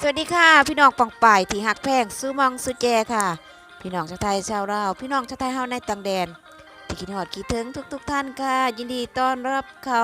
สวัสดีค่ะ พี่น้องปองป่ายที่หักแพงซื้อมองซื้อแจค่ะ พี่น้องชาวไทยชาวลาวพี่น้องชาวไทยเฮาในต่างแดน ที่คิดฮอดคิดถึงทุกๆท่านค่ะ ยินดีต้อนรับเข้า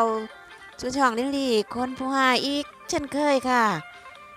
สู่ช่องลิลลี่คนผู้หาอีก เช่นเคยค่ะ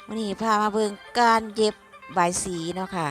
วันนี้พามาเบิ่งการเย็บใบสีเนาะค่ะ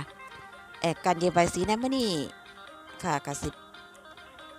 เอ่อการเย็บใบสีในมื้อนี้ค่ะกสิ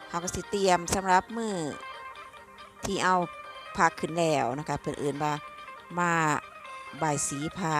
เฮาก็สิเตรียมสำหรับมือที่เอาผักขึ้นแล้วนะคะเพิ่นอื่นว่ามา บายสีพระ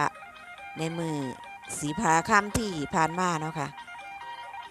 ในมือสีพาค่ำที่ผ่านมาเนาะค่ะ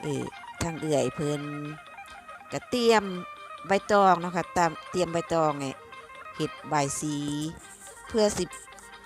เออทางเอื่อยเพิ่นก็เตรียมใบตองเนาะคะตามเตรียมใบตองไงเห็ดใบายสี เพื่อสิ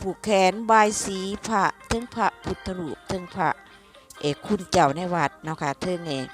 ผูกแขนใบายสีพระถึงพระพุทธรูปถึงพระเอกคุณเจ้าในวัดเนาะค่ะเทิงเอง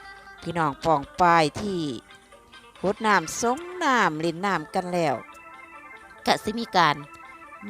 พี่น้องปองปายที่รดน้ำสงน้ำเล่นน้ำกันแล้วก็สิมีการ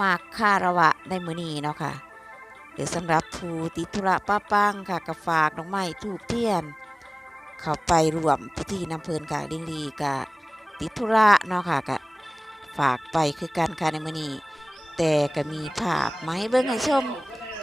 มากคาระวะในมือนี้เนาะค่ะเดี๋ยวสำหรับผู้ติธุระป้าปังค่ะก็ฝากดอกไม้ทูบเทียน เขาไปรวมพิธีนำเพลินกะลิงลีกะติธุระเนาะค่ะกะฝากไปคือการค่ะในมือนี้ แต่ก็มีภาพมาให้เบิ่งให้ชม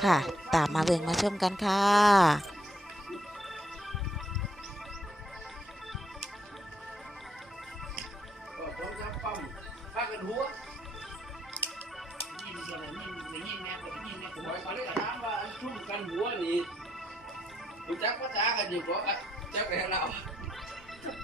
ค่ะ ตามมาเบิ่งมาชมกันค่ะ อยู่บ่อะเจ้าไปให้เรา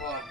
ก่อน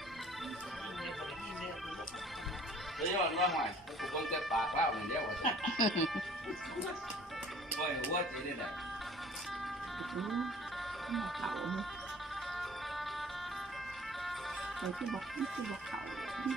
ไปย้อนว่าหน่อยผมคงจะปากเล่าหนึ่งเดียวว่าว่าหัวจีนี่แหละเขาเขาที่บอกที่บอกเขา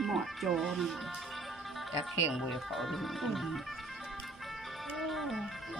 หมอดโจมจะเข่งบุยเขาดิ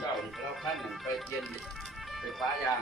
เจ้าเราขั้นหนึ่งไปเจียนไปฟ้ายาง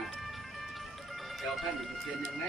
เจ้าขั้นหนึ่งไปเจียนยังไง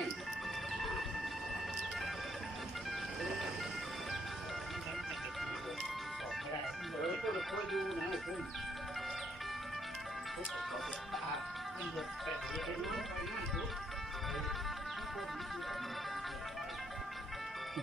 เออก็คอยดูนะคุณ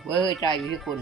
เว้ยใจอยู่ที่คุณ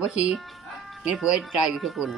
บ่ชีนี่เพื่อใจอยู่ที่คุณ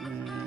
อืม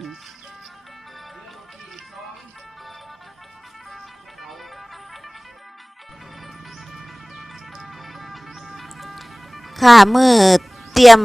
ค่ะเมื่อเตรียม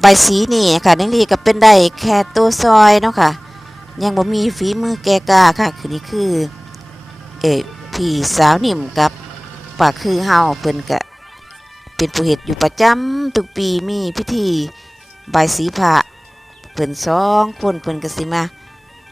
ใบสีนี่ค่ะลิงลีก็เป็นได้แค่ตัวซอยเนาะค่ะ ยังบ่มีฝีมือแกกาค่ะ คือนี่คือ เอพี่สาวนิ่มกับป่าคือเฮาเพิ่นก็เป็นผู้เฮ็ดอยู่ประจำทุกปีมีพิธีใบสีพระเพิ่นสองคนเพิ่นก็สิมา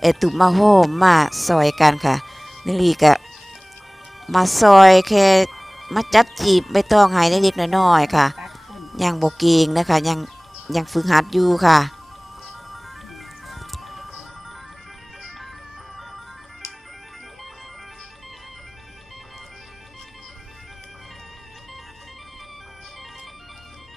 เอตุมาโฮมมาซอยกันค่ะนี่ลีก็มาซอยแค่ มาจับจีบใบตองให้เล็กๆน้อยๆค่ะยังโบเก่งนะคะยังยังฝึกหัดอยู่ค่ะ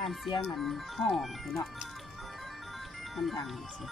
บ้านเสียงมันห้องเนาะมันดังสิ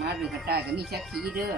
มาดูกระต่ายก็มีชักขี้เด้อ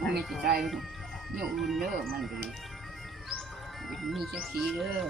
มันมีกระต่ายเนี่อุ่นเด้อมันก็ มีชักขีเด้อ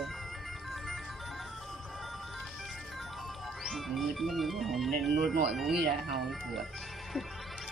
มืดมันอยู่ผมเล่นนวดหน่อยบุ้ยละเฮาเผือก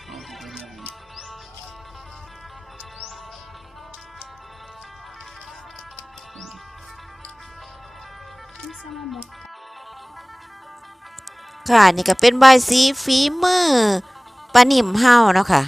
เฮาเป็นยังค่ะนี่ก็เป็นใบสีฝีมือปลานิ่มเฮาเนาะค่ะ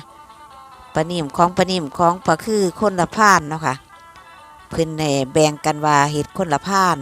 ปลานิ่มของปลานิ่มของปลาคือคนละพานเนาะค่ะ เพิ่นใหน่แบ่งกันว่าเฮ็ดคนละพาน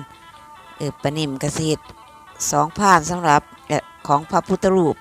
เออปนิมกสิทธิ์สองพานสำหรับของพระพุทธรูป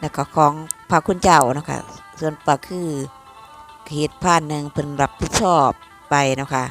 แล้วก็ของพระคุณเจ้านะคะส่วนปลาคือเฮ็ดพานหนึ่งเพิ่นรับผิดชอบไปนะคะ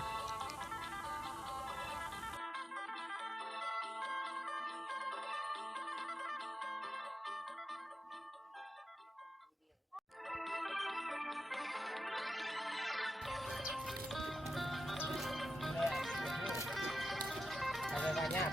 ยาก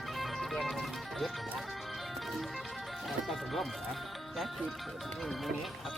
เดือนเย็ดนะต้องสมร่มนะจักคิดอืมนี้ครับ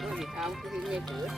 ด้วยเขาคือเงี้ยเกิด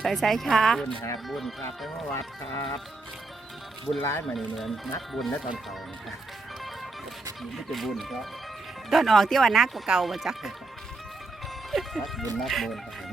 ใส่ใส่ค่ะ บุญแหบบุญครับไปเมื่อวัดครับ บุญร้ายมานี่เหมือนนักบุญและตอนเสาร์นะครับไม่จะบุญก็ต้นออกที่ว่านักกว่าเก่าบ่จัก นักบุญนักบุญครับผม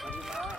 สวัสดีครับ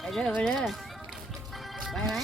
ไปเด้อไปเด้อไปไหม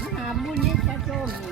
มาหาบุญนี่จะโจมนี่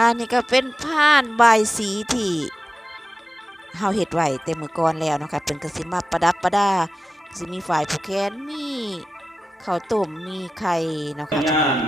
ค่ะนี่ก็เป็นผ่านใบาสีที่เฮาเฮ็ดไหว้แต่มื้อก่อนแล้วนะคะเป็นก็สิมาประดับประดาสิมีฝ่ายผู้แคนมีข้าวต้มมีไข่นะคะย่าน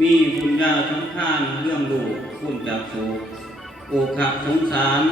มีคุณย่าสำคัญเรื่องลูกคุณจากสูโอคะสงสาร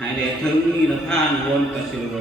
หายแดดถึงมีละพานวนกระเสือ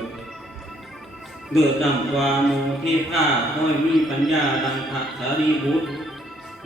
เดือดดำกว่าหมูที่ผ้าค่อยมีปัญญาดังพระสารีบุตร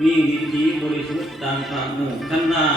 มีดินดีบริสุทธิ์ตามพระหมู่ท่านล่า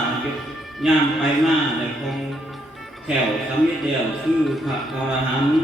ย่ามไปมาแต่คงแถวสำมิเดียวชื่อพระอรหันต์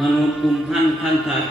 มนุษย์กุมพันท่านทัด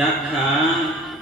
ยักษ์ขา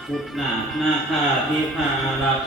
ฟุดหนาหน้าค่าเทพาอารับ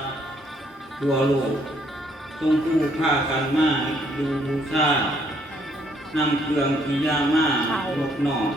ตัวโลกทรงคู่ผ้ากันมาดูบูชานำเครื่องกิยามาลกหนอก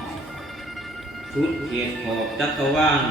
ชุดเขียนขอบจักรวาล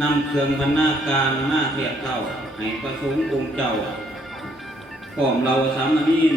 นำเครื่องบรรณาการมาเทียบเท่าให้ประสงค์องค์เจ้าพร้อมเราสามนีน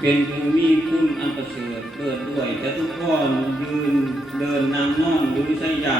เป็นภูมิคุณอันประเสริฐเกิดด้วยแต่ทุกคนยืนเดินนางนอนดูใช้ยา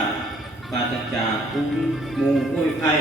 ปราศจากภูมิหมูห้วยไผ่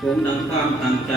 สมดังความตั้งใจ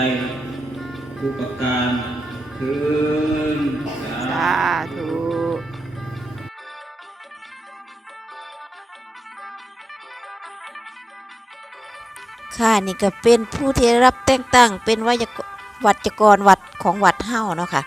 ทุกประการคืน ค่ะนี่ก็เป็นผู้ที่รับแต่งตั้งเป็นวัยกวัจกรวัดของวัดเฮ้าเนาะค่ะ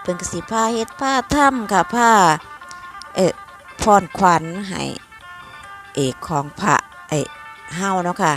เพิ่นกสิพาเฮ็ดผ้าถ้ำค่ะผ้าเอ่อพรขวัญให้เอกของพระเอ้เฮ้าเนาะค่ะ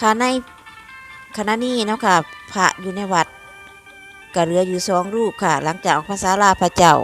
ค่ะในขณะนี้เนาะค่ะพระอยู่ในวัดก็เหลืออยู่สองรูปค่ะ หลังจากออกพรรษาลาพระเจ้า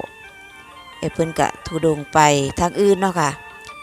เอ้เพิ่นก็ทุดงไปทางอื่นเนาะค่ะ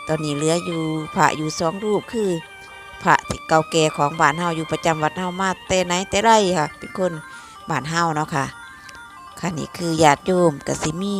ตอนนี้เหลืออยู่พระอยู่สองรูปคือ พระที่เก่าแก่ของบ้านเฮาอยู่ประจำวัดเฮามาแต่ไหนแต่ไรค่ะ เป็นคนบ้านเฮาเนาะค่ะค่ะนี่คือญาติโยมกสิมี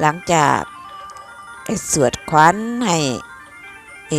หลังจากเอ่อสวดขวัญให้เอ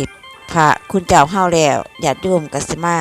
พระคุณเจ้าเฮาแล้วญาติโยมกสิมา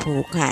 ผูกให้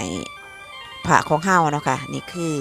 พระของเฮาเนาะค่ะนี่คือ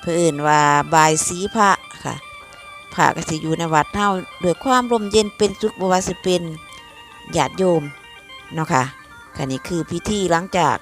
เพื่นเอนว่าบายสีพระค่ะพระก็สิอยู่ในวัดเฮาด้วยความร่มเย็นเป็นสุขบว่าสิเป็นญาติโยม เนาะค่ะค่ะนี่คือพิธีหลังจาก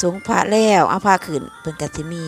สงฆ์พระแล้วเอาผ้าขึ้นเพิ่นกติมี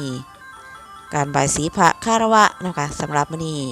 การบายสีพระคารวะเนาะค่ะสำหรับมื้อนี้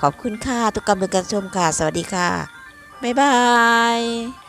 ขอบคุณค่ะทุกกำลังการชมค่ะ สวัสดีค่ะ บ๊ายบาย